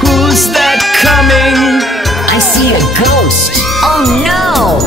Who's that coming? I see a ghost. Oh no!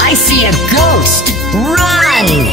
I see a ghost. Run!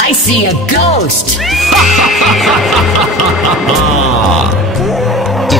I see a ghost.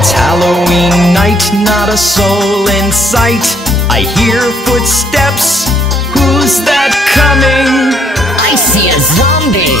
It's Halloween night, not a soul in sight. I hear footsteps. Who's that coming? I see a zombie.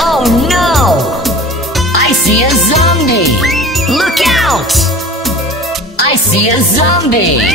Oh no! I see a zombie. Look out! I see a zombie.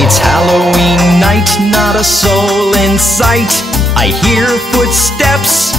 It's Halloween night, not a soul in sight. I hear footsteps.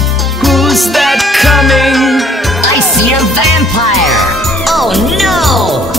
Who's that coming? I see a vampire. Oh no!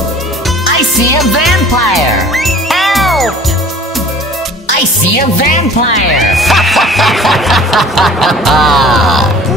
I see a vampire. Help! I see a vampire.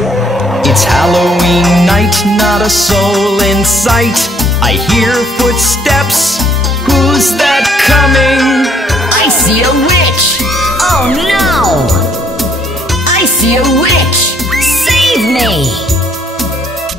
It's Halloween night, not a soul in sight. I hear footsteps. Who's that coming? I see a witch. Oh no! I see a witch. Save me!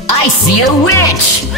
I see a witch.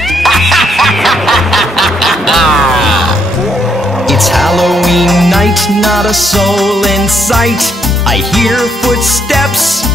It's Halloween night, not a soul in sight. I hear footsteps.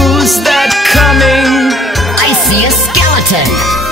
Who's that coming? I see a skeleton.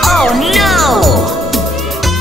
Oh no!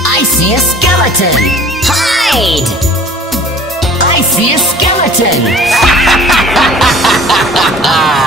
I see a skeleton. Hide! I see a skeleton.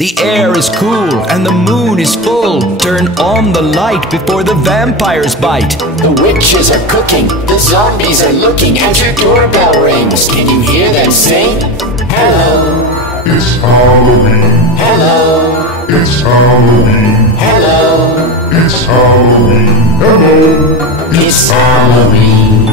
The air is cool and the moon is full. Turn on the light before the vampires bite. The witches are cooking, the zombies are looking, and your doorbell rings. Can you hear them sing? Hello, It's Halloween. hello, It's Halloween. hello. It's Halloween. Hello. It's Halloween.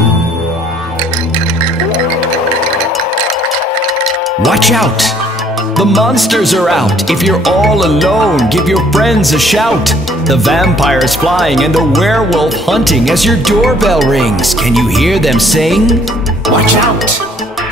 Watch out! The monsters are out. If you're all alone, give your friends a shout. The vampire's flying and the werewolf hunting as your doorbell rings. Can you hear them sing? Watch out!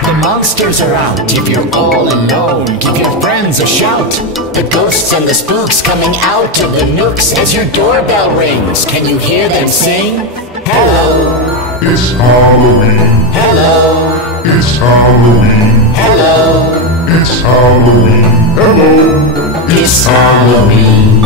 The monsters are out. If you're all alone, give your friends a shout. The ghosts and the spooks coming out of the nooks as your doorbell rings. Can you hear them sing? Hello, It's Halloween. hello, It's Halloween. hello. It's Halloween. Hello. It's Halloween.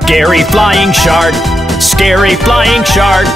Scary flying shark, scary flying shark.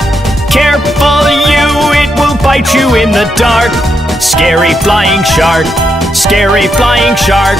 Careful you, it will bite you in the dark. Scary flying shark, scary flying shark.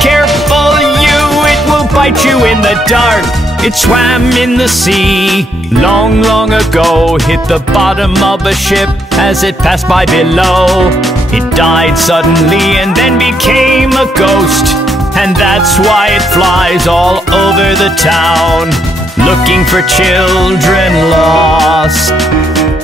Careful you, it will bite you in the dark. It swam in the sea long, long ago. Hit the bottom of a ship as it passed by below. It died suddenly and then became a ghost. And that's why it flies all over the town, looking for children lost.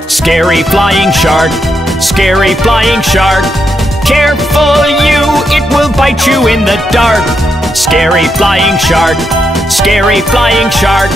Scary flying shark, scary flying shark. Careful you, it will bite you in the dark. Scary flying shark, scary flying shark.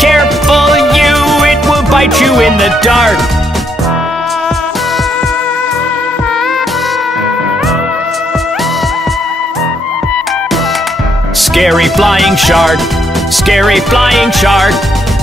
Careful you, it will bite you in the dark. Scary flying shark, scary flying shark.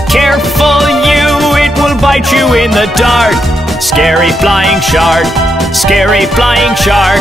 Careful you, it will bite you in the dark. Scary flying shark, scary flying shark.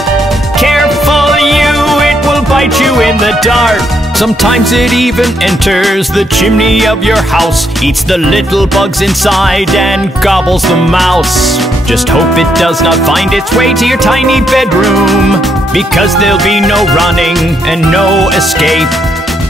Careful you, it will bite you in the dark. Sometimes it even enters the chimney of your house, eats the little bugs inside and gobbles the mouse. Just hope it does not find its way to your tiny bedroom, because there'll be no running and no escape,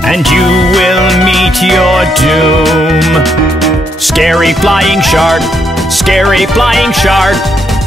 and you will meet your doom. Scary flying shark, scary flying shark.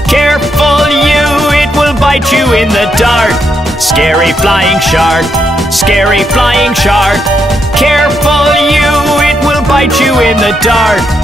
Careful you, it will bite you in the dark. Scary flying shark, scary flying shark. Careful you, it will bite you in the dark.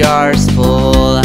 Jars full.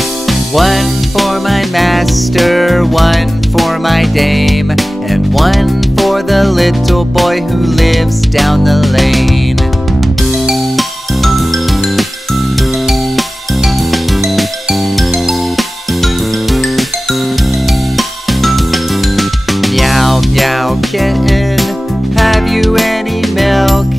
One for my master, one for my dame, and one for the little boy who lives down the lane.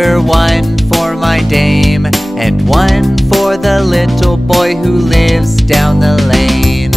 One for my dame, and one for the little boy who lives down the lane.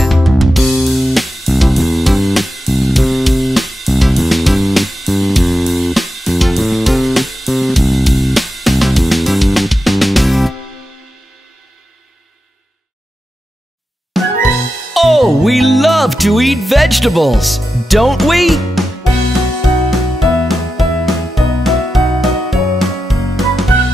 Oh, we love to eat vegetables, don't we?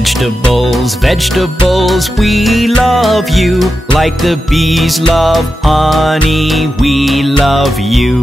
Vegetables, vegetables, we love you. Like the bees love honey, we love you.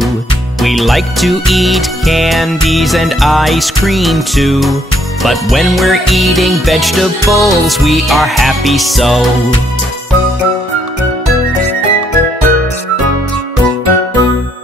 We like to eat candies and ice cream too. But when we're eating vegetables, we are happy so.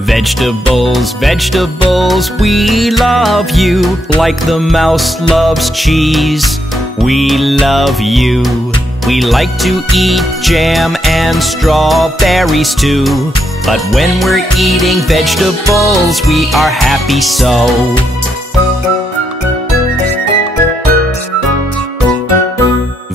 Vegetables, vegetables, we love you like the mouse loves cheese. We love you. We like to eat jam and strawberries too. But when we're eating vegetables, we are happy so.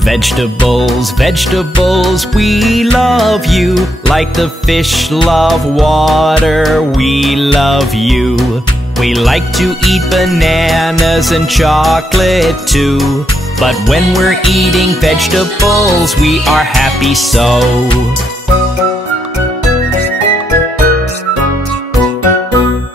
Vegetables, vegetables, we love you like the fish love water. We love you. We like to eat bananas and chocolate too. But when we're eating vegetables, we are happy so.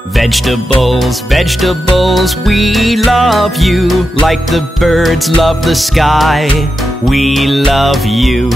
Vegetables, vegetables, we love you like the birds love the sky. We love you.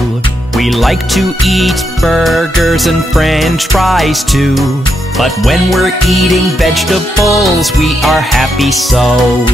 We like to eat burgers and french fries too. But when we're eating vegetables, we are happy so.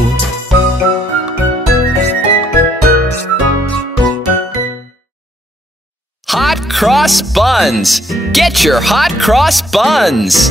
Hot cross buns! Get your hot cross buns!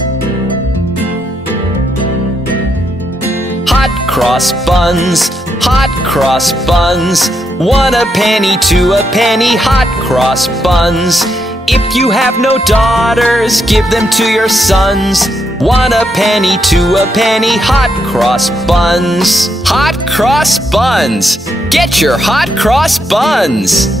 Hot cross buns, hot cross buns. One a penny, two a penny, hot cross buns. If you have no daughters, give them to your sons. One a penny, two a penny, hot cross buns. Hot cross buns! Get your hot cross buns!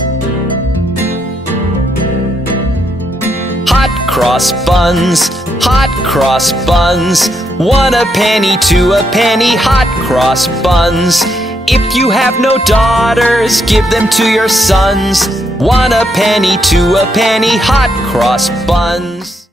Hot cross buns, hot cross buns. One a penny, two a penny, hot cross buns. If you have no daughters, give them to your sons. One a penny, two a penny, hot cross buns.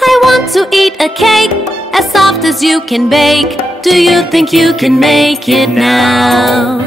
I want to eat a cake as soft as you can bake. Do you think you can make it now?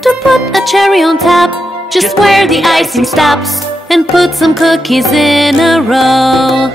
To put a cherry on top, just where the icing stops, and put some cookies in a row.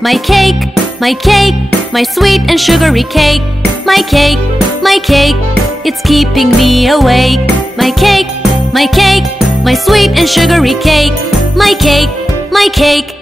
My cake, my cake, my sweet and sugary cake. My cake, my cake, it's keeping me awake. My cake, my cake, my sweet and sugary cake. My cake, my cake,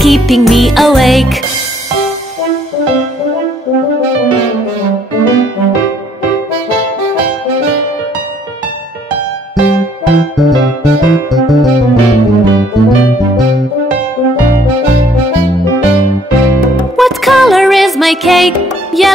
keeping me awake.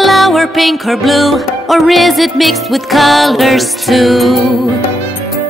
Yellow or pink or blue? Or is it mixed with colors too?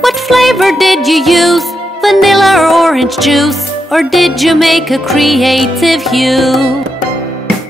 What flavor did you use? Vanilla or orange juice? Or did you make a creative hue?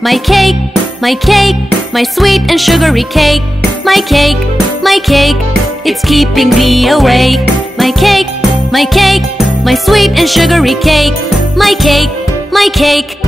My cake, my cake, my sweet and sugary cake. My cake, my cake, it's keeping me awake. My cake, my cake, my sweet and sugary cake. My cake, my cake,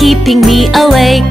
keeping me awake.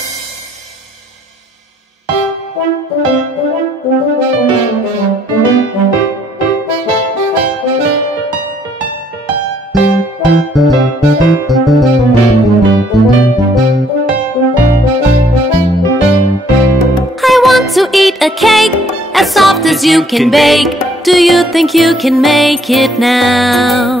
As you can bake. Do you think you can make it now?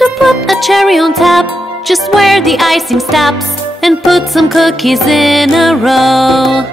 To put a cherry on top, just where the icing stops, and put some cookies in a row.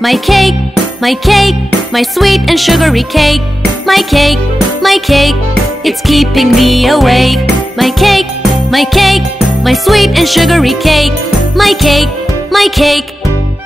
My cake, my cake, my sweet and sugary cake. My cake, my cake, it's keeping me awake. My cake, my cake, my sweet and sugary cake. My cake, my cake,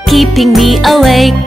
keeping me awake.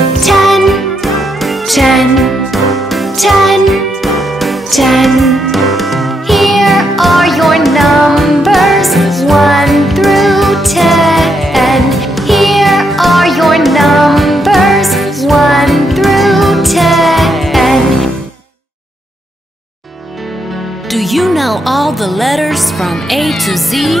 The letters from A to Z?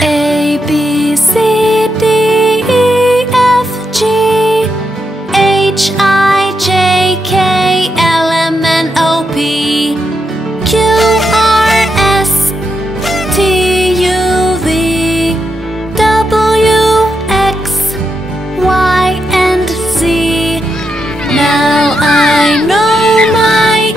A, B, C,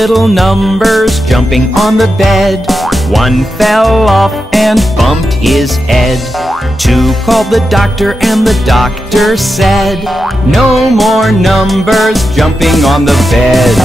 little numbers jumping on the bed. One fell off and bumped his head. Two called the doctor, and the doctor said, No more numbers jumping on the bed.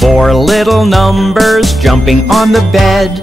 Four little numbers jumping on the bed.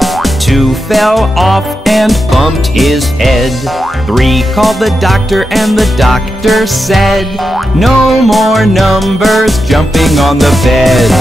Two fell off and bumped his head. Three called the doctor, and the doctor said, No more numbers jumping on the bed.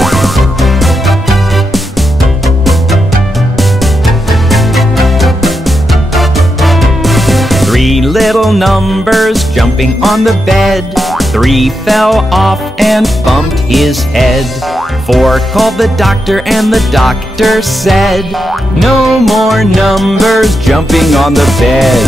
Three little numbers jumping on the bed. Three fell off and bumped his head. Four called the doctor, and the doctor said, No more numbers jumping on the bed.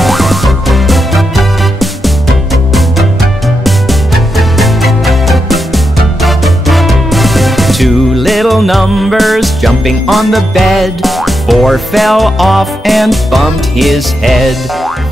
Two little numbers jumping on the bed. Four fell off and bumped his head.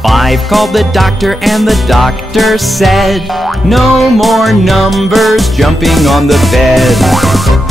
Five called the doctor, and the doctor said, No more numbers jumping on the bed.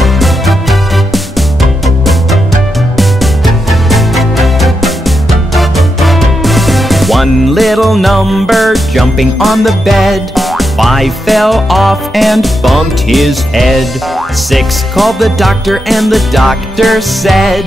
One little number jumping on the bed. Five fell off and bumped his head. Six called the doctor, and the doctor said,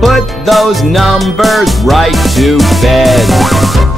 Put those numbers right to bed.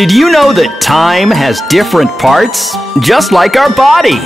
Did you know that time has different parts? Just like our body.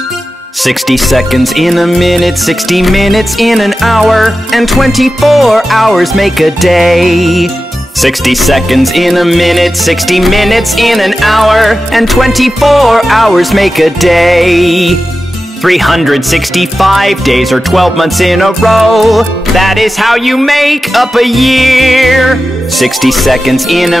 Sixty seconds in a minute, sixty minutes in an hour, and twenty-four hours make a day. 60 seconds in a minute, 60 minutes in an hour, and 24 hours make a day. 365 days or 12 months in a row. That is how you make up a year. 60 seconds in a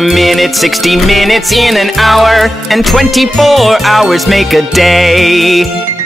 minute, 60 minutes in an hour, and 24 hours make a day.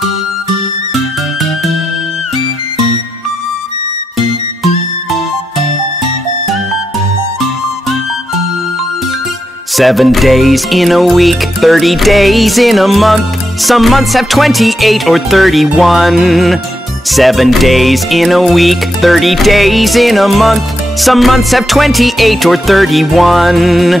Seven days in a week, 30 days in a month. Some months have 28 or 31. Seven days in a week, 30 days in a month. Some months have 28 or 31.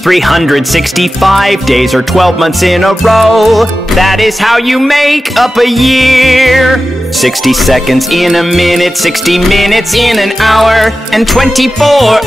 365 days or 12 months in a row. That is how you make up a year. 60 seconds in a minute, 60 minutes in an hour, and 24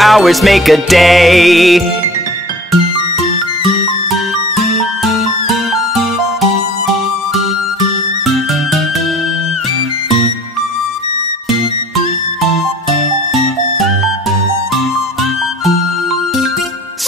hours make a day.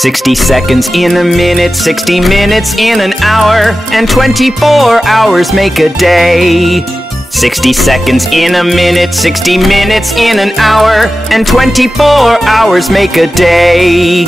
Sixty seconds in a minute, sixty minutes in an hour, and twenty-four hours make a day. Sixty seconds in a minute, sixty minutes in an hour, and twenty-four hours make a day.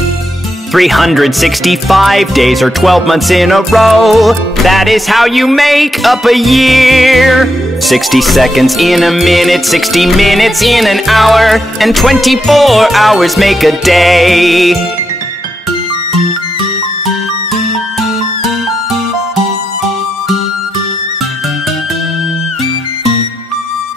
365 days or 12 months in a row. That is how you make up a year. 60 seconds in a minute, 60 minutes in an hour, and 24 hours make a day.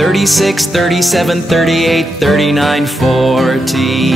36, 37, 38, 39, 40,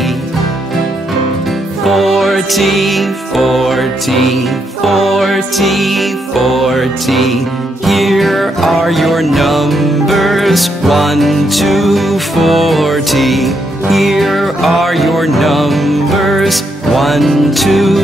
40, 40, 40, 40. Here are your numbers 1 to 40. Here are your numbers 1 to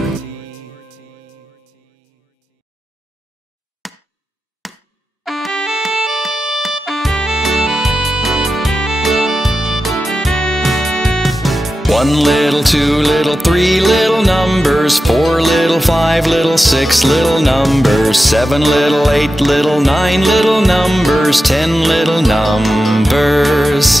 little, two little, three little numbers, four little, five little, six little numbers, seven little, eight little, nine little numbers, ten little numbers.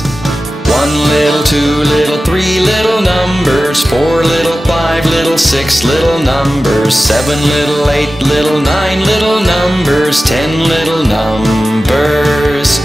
One little, two little, three little numbers, four little, five little, six little numbers, seven little, eight little, nine little numbers, ten little numbers.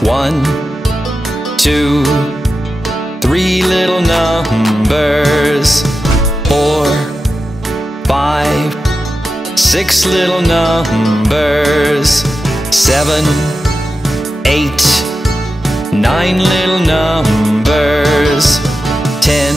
One, two, three little numbers, four, five, six little numbers, seven, eight, nine little numbers, ten,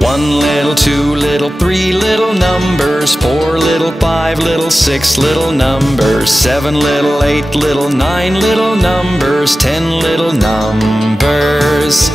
one little, two little, three little numbers, four little, five little, six little numbers, seven little, eight little, nine little numbers, ten little numbers.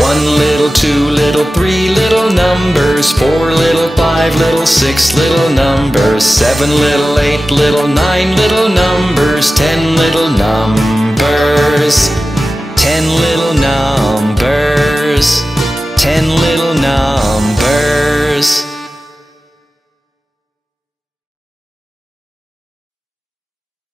One little, two little, three little numbers, four little, five little, six little numbers, seven little, eight little, nine little numbers, ten little numbers. Ten little numbers. Numbers.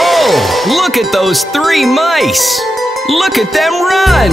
Oh, look at those three mice! Look at them run!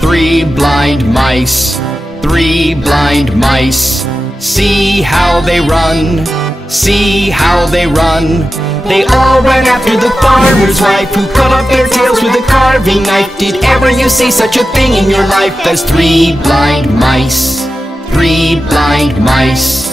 Three blind mice, three blind mice. See how they run, see how they run. They all ran after the farmer's wife who cut off their tails with a carving knife. Did ever you see such a thing in your life as three blind mice? Three blind mice.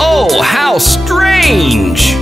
Oh, how strange!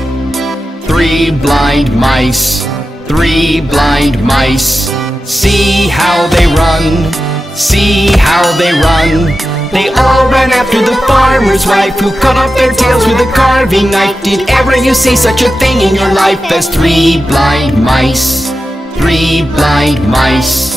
Three blind mice, three blind mice. See how they run, see how they run. They all ran after the farmer's wife who cut off their tails with a carving knife. Did ever you see such a thing in your life as three blind mice? Three blind mice.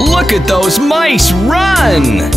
Look at those mice run!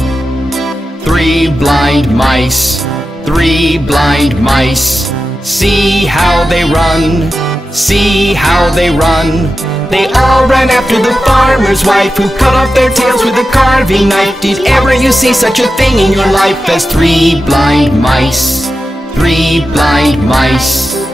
Three blind mice, three blind mice. See how they run, see how they run. They all ran after the farmer's wife who cut off their tails with a carving knife. Did ever you see such a thing in your life as three blind mice? Three blind mice.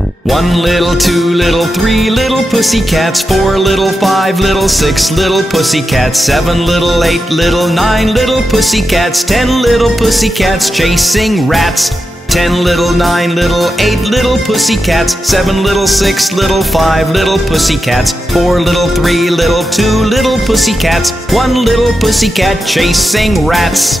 Pussycats, four little, five little, six little pussycats, seven little, eight little, nine little pussycats, ten little pussycats chasing rats. Ten little, nine little, eight little pussycats, seven little, six little, five little pussycats, four little, three little, two little pussycats, one little pussycat chasing rats.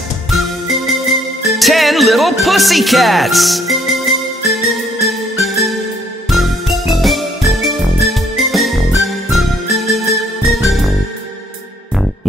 Ten little pussycats!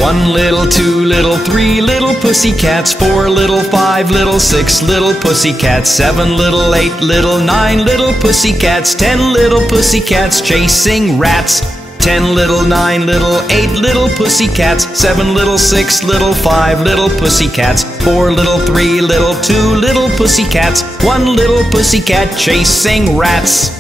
One little, two little, three little pussycats, four little, five little, six little pussy pussycats, seven little, eight little, nine little pussycats, ten little pussycats chasing rats. Ten little, nine little, eight little pussycats, seven little, six little, five little pussycats, four little, three little, two little pussy pussycats, one little pussycat chasing rats.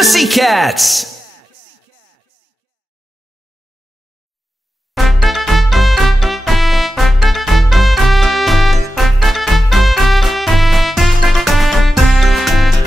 Pussycats!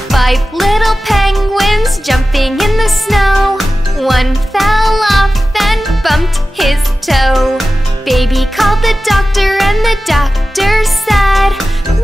Five little penguins jumping in the snow. One fell off and bumped his toe. Baby called the doctor, and the doctor said,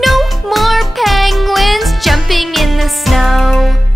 No more penguins. jumping in the snow.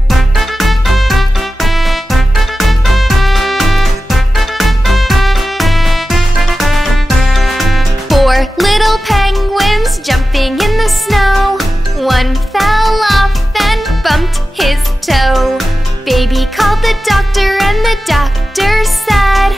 Jumping in the snow. One fell off and bumped his toe. Baby called the doctor, and the doctor said,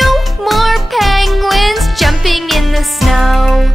No more penguins jumping in the snow.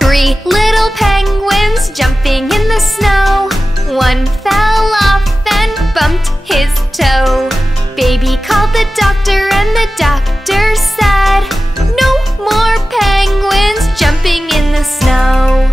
Three little penguins jumping in the snow. One fell off and bumped his toe. Baby called the doctor, and the doctor said, No more penguins jumping in the snow.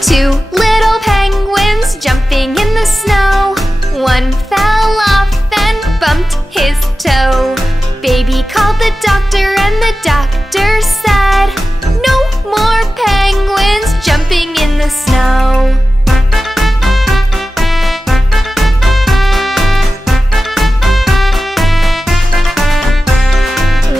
Two little penguins jumping in the snow. One fell off and bumped his toe. Baby called the doctor, and the doctor said, No more penguins in the snow.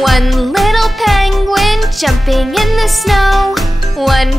One little penguin jumping in the snow. One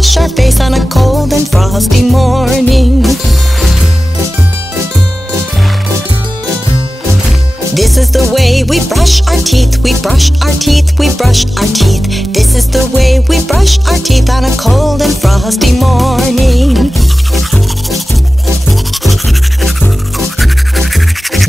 wash our face on a cold and frosty morning. This is the way we brush our teeth, we brush our teeth, we brush our teeth. This is the way we brush our teeth on a cold and frosty morning.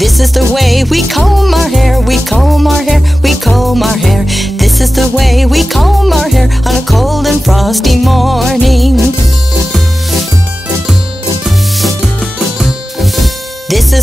This is the way we comb our hair, we comb our hair, we comb our hair. This is the way we comb our hair on a cold and frosty morning.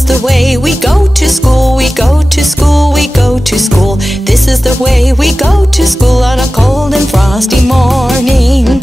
The way we go to school, we go to school, we go to school. This is the way we go to school on a cold and frosty morning.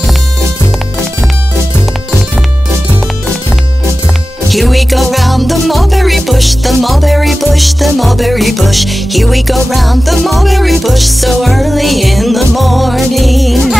Here we go round the mulberry bush, the mulberry bush, the mulberry bush. Here we go round the mulberry bush so early in the morning.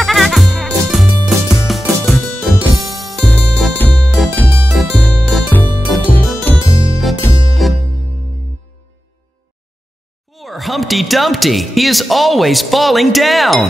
Humpty Dumpty, he is always falling down.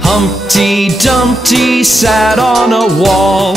Humpty Dumpty sat on a wall.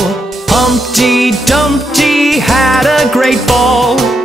Humpty Dumpty had a great ball.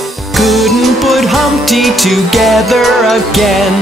couldn't put Humpty together again.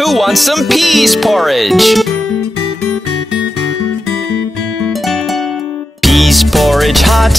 Who wants some peas porridge? Peas porridge hot,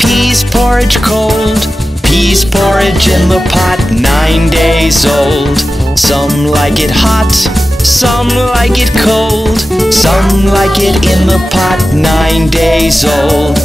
peas porridge cold, peas porridge in the pot nine days old. Some like it hot, some like it cold. Some like it in the pot, nine days old.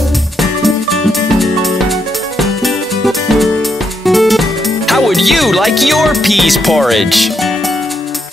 How would you like your peas porridge?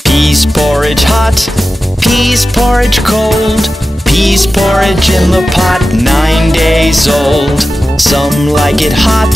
Peas porridge hot, peas porridge cold. Peas porridge in the pot, nine days old. Some like it hot,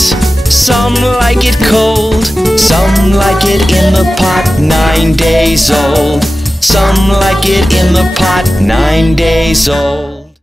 some like it cold. Some like it in the pot, nine days old. Some like it in the pot, nine days old.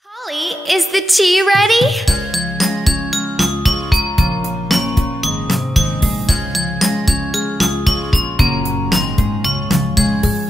Holly, is the tea ready?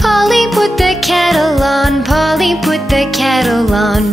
Polly put the kettle on, Polly put the kettle on,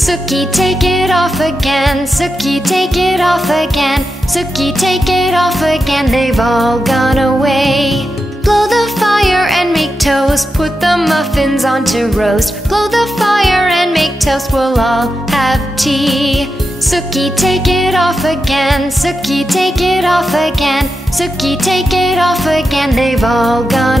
Sukey, take it off again, Sukey, take it off again, Sukey, take it off again, they've all gone away. Blow the fire and make toast, put the muffins on to roast. Blow the fire and make toast, we'll all have tea. Sukey, take it off again, Sukey, take it off again, Sukey, take it off again, they've all gone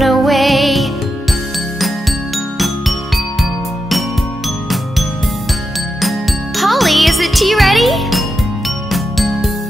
away. Tea ready?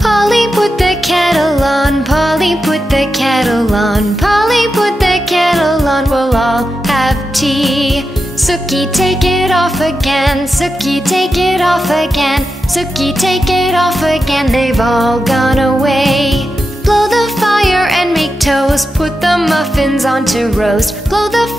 Polly put the kettle on, Polly put the kettle on, Polly put the kettle on, we'll all have tea. Sukey, take it off again, Sukey, take it off again, Sukey, take it off again, they've all gone away. Blow the fire and make toast, put the muffins on to roast. Blow the fire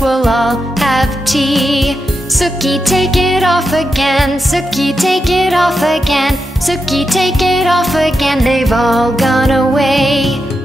we'll all have tea. Sukey, take it off again, Sukey, take it off again, Sukey, take it off again, they've all gone away.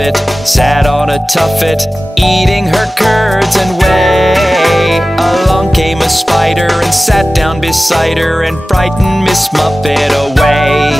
Muffet sat on a tuffet, eating her curds and whey. Along came a spider and sat down beside her and frightened Miss Muffet away.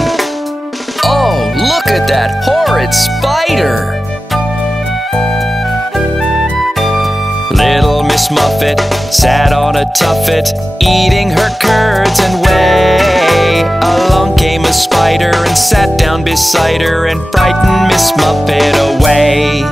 Oh, look at that horrid spider! Little Miss Muffet sat on a tuffet, eating her curds and whey. Along came a spider and sat down beside her and frightened Miss Muffet away.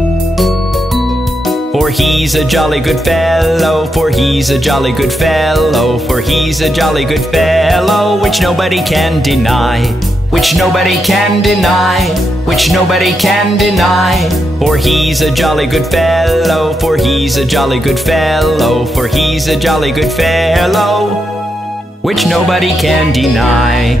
For he's a jolly good fellow, for he's a jolly good fellow, for he's a jolly good fellow, which nobody can deny, which nobody can deny, which nobody can deny. For he's a jolly good fellow, for he's a jolly good fellow, for he's a jolly good fellow, which nobody can deny.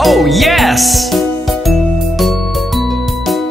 Oh, yes!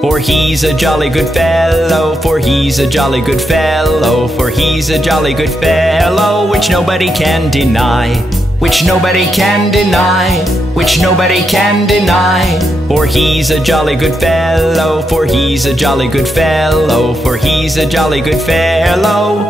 For he's a jolly good fellow, for he's a jolly good fellow, for he's a jolly good fellow, which nobody can deny, which nobody can deny, which nobody can deny. For he's a jolly good fellow, for he's a jolly good fellow, for he's a jolly good fellow,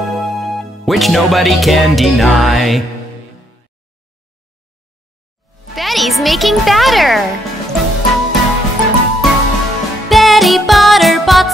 which nobody can deny. Betty's making batter.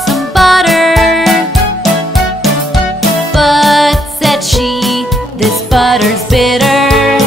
Some butter. But said she, this butter's bitter.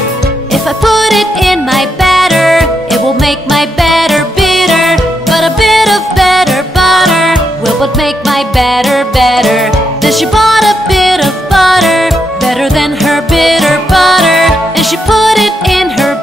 If I put it in my batter, it will make my batter bitter. But a bit of better butter will but make my batter better. Then she bought a bit of butter, better than her bitter butter. And she put it in her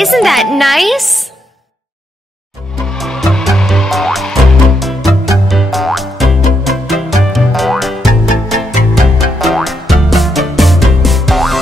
isn't that nice?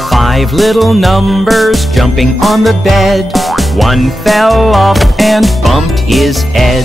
Five little numbers jumping on the bed. One fell off and bumped his head.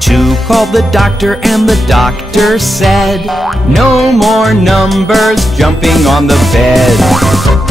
Two called the doctor and the doctor said, No more numbers jumping on the bed.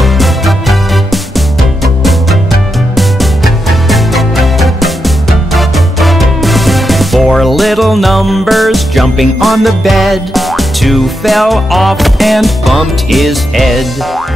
Little numbers jumping on the bed. Two fell off and bumped his head.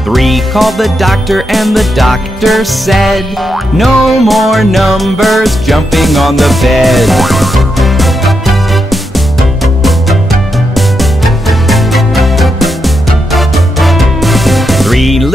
Three called the doctor and the doctor said, No more numbers jumping on the bed.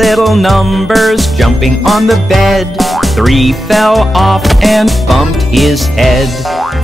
Little numbers jumping on the bed. Three fell off and bumped his head.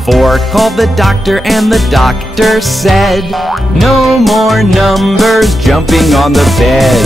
Four called the doctor and the doctor said, No more numbers jumping on the bed.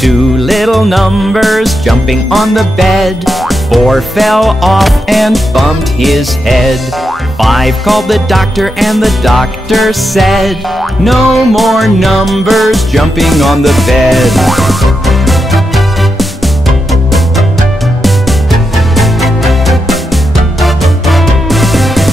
Two little numbers jumping on the bed. Four fell off and bumped his head. Five called the doctor and the doctor said, No more numbers jumping on the bed.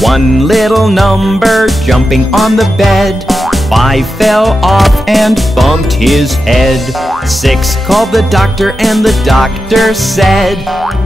One little number jumping on the bed. Five fell off and bumped his head. Six called the doctor and the doctor said,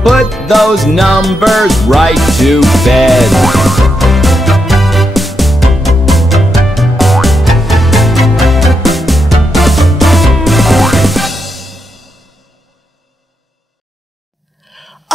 Put those numbers right to bed.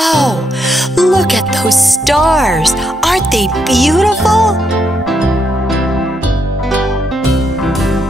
Oh, look at those stars. Aren't they beautiful?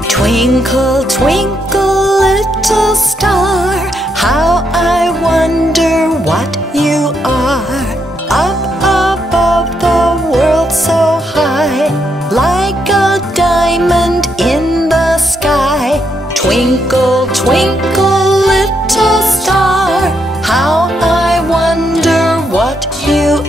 Twinkle, twinkle, little star, how I wonder what you are. Up above the world so high, like a diamond in the sky. Twinkle, twinkle,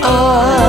are.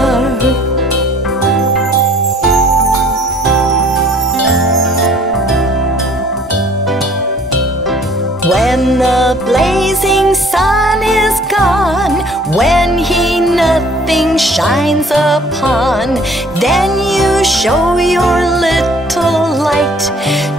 When the blazing sun is gone, when he nothing shines upon, then you show your little light.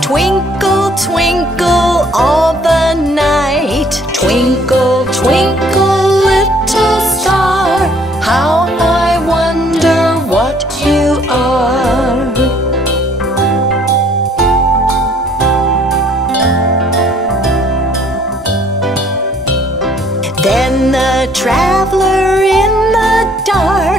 Twinkle, twinkle all the night. Twinkle, twinkle, little star, how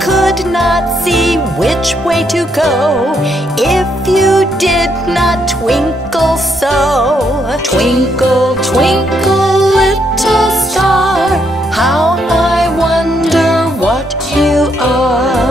could not see which way to go if you did not twinkle so. Twinkle, twinkle, little star, how I wonder what you are.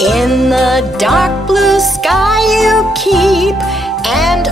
In the dark blue sky you keep,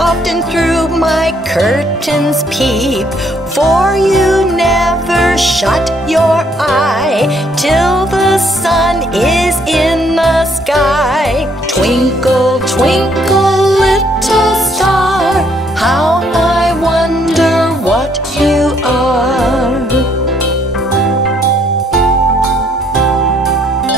often through my curtains peep. For you never shut your eye till the sun is in the sky. Twinkle, twinkle,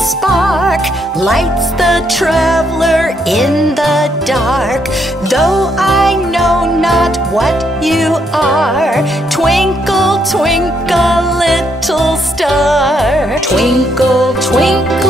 spark lights the traveler in the dark. Though I know not what you are, twinkle, twinkle, little star. Twinkle, twinkle.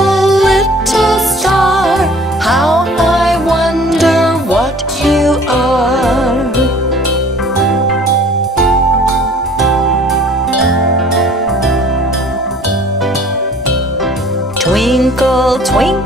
Twinkle, twinkle,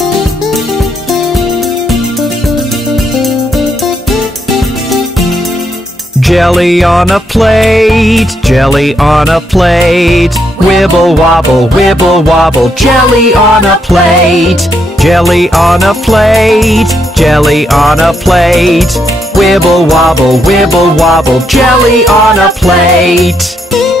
Jelly on a plate, jelly on a plate. Wibble wobble, wibble wobble, jelly on a plate. Jelly on a plate, jelly on a plate. Wibble wobble, wibble wobble, jelly on a plate.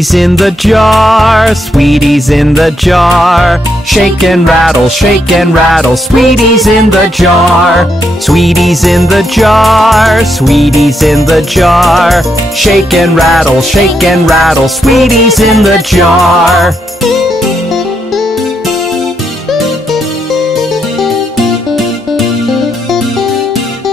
Sweeties in the jar, sweeties in the jar. Shake and rattle, shake and rattle, sweeties in the jar. Sweeties in the jar, sweeties in the jar. Shake and rattle, shake and rattle, sweeties in the jar.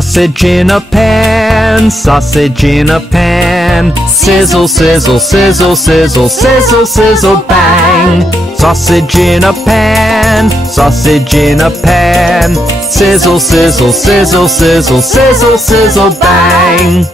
Sausage in a pan, sausage in a pan. Sizzle, sizzle, sizzle, sizzle, sizzle, sizzle, bang. Sausage in a pan, sausage in a pan. Sizzle, sizzle, sizzle, sizzle, sizzle, sizzle, bang.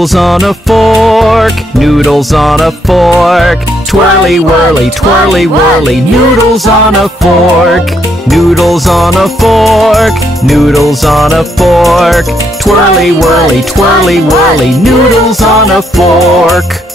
Noodles on a fork, noodles on a fork. Twirly whirly, twirly whirly, noodles on a fork. Noodles on a fork, noodles on a fork. Twirly whirly, twirly whirly, noodles on a fork.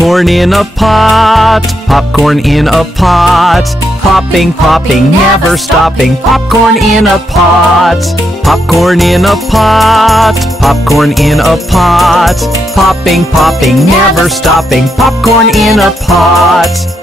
Popcorn in a pot, popcorn in a pot. Popping, popping, never stopping. Popcorn in a pot. Popcorn in a pot, popcorn in a pot. Popping, popping, never stopping. Popcorn in a pot.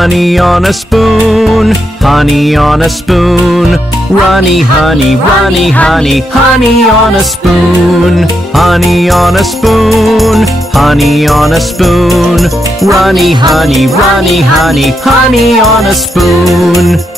Honey on a spoon, honey on a spoon. Runny honey, runny honey, honey on a spoon. Honey on a spoon, honey on a spoon. Runny honey, runny honey, honey on a spoon.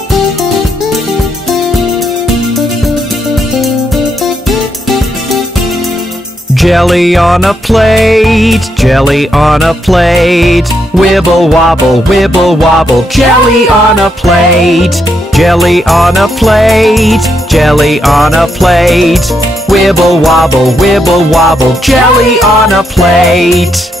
Jelly on a plate, jelly on a plate. Wibble wobble, wibble wobble, jelly on a plate. Jelly on a plate, jelly on a plate. Wibble wobble, wibble wobble, jelly on a plate.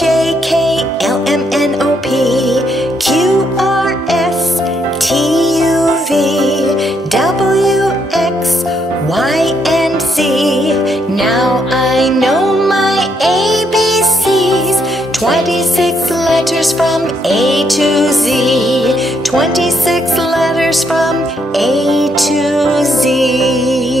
to Z. 26 letters from A to Z.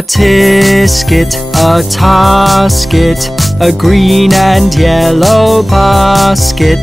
a tisket, a tasket, a green and yellow basket.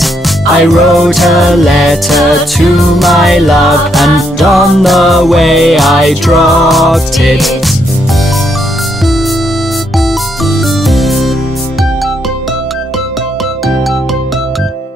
I wrote a letter to my love, and on the way I dropped it.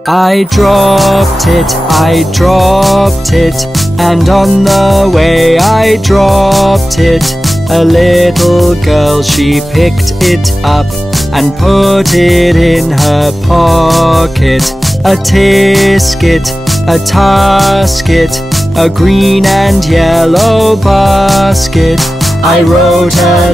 I dropped it, I dropped it, and on the way I dropped it. A little girl, she picked it up and put it in her pocket. A tisket, a tasket, a green and yellow basket. I wrote a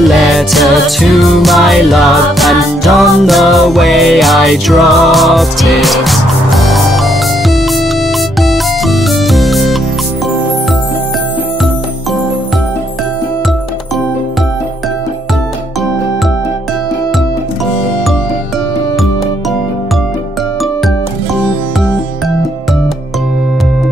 letter to my love, and on the way I dropped it.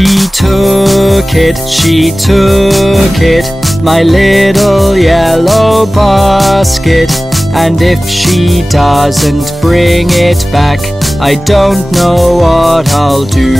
She took it, she took it, my little yellow basket. And if she doesn't bring it back, I don't know what I'll do.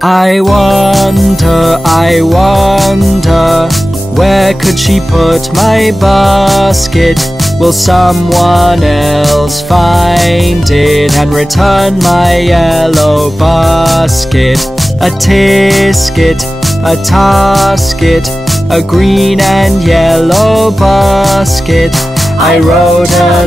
I wonder, I wonder, where could she put my basket? Will someone else find it and return my yellow basket? A tisket, a tasket, a green and yellow basket. I wrote a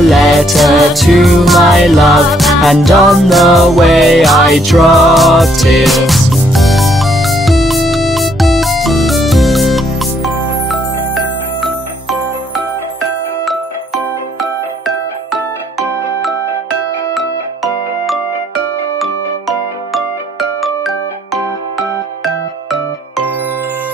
letter to my love, and on the way I dropped it.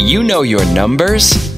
You know your numbers?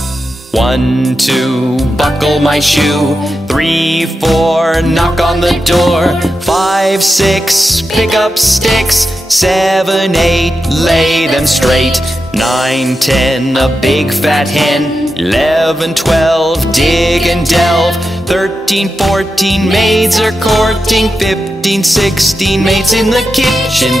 One, two, buckle my shoe. Three, four, knock on the door. Five, six, pick up sticks. Seven, eight, lay them straight. Nine, ten, a big fat hen. Eleven, twelve, dig and delve. Thirteen, fourteen, maids are courting. Fifteen, sixteen, maids in the kitchen.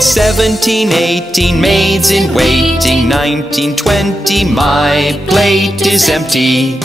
Seventeen, eighteen, maids in waiting. Nineteen, twenty, my plate is empty.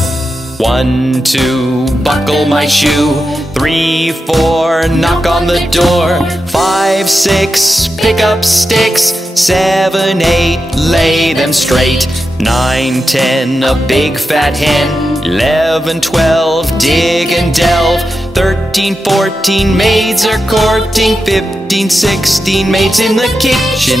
One, two, buckle my shoe. Three, four, knock on the door. Five, six, pick up sticks. Seven, eight, lay them straight. Nine, ten, a big fat hen. Eleven, twelve, dig and delve. Thirteen, fourteen, maids are courting. Fifteen, sixteen, maids in the kitchen.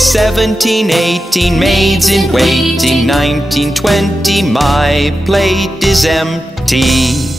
Seventeen, eighteen, maids in waiting. Nineteen, twenty, my plate is empty.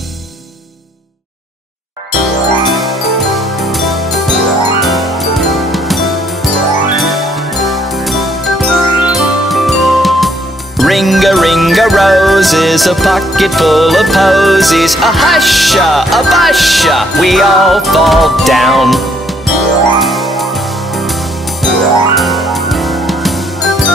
Ring a ring a roses, a pocket full of posies. A husha, a busha, we all fall down.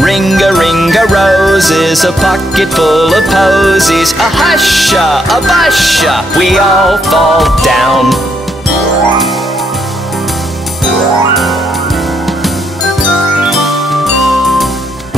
Ring a ring a roses, a pocket full of posies. A husha, a busha, we all fall down.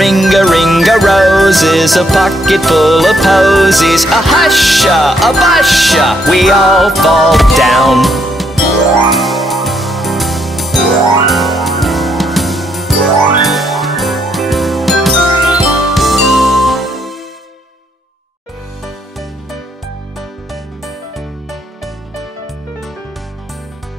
Ring a ring a roses, a pocket full of posies, a husha, a busha, we all fall down.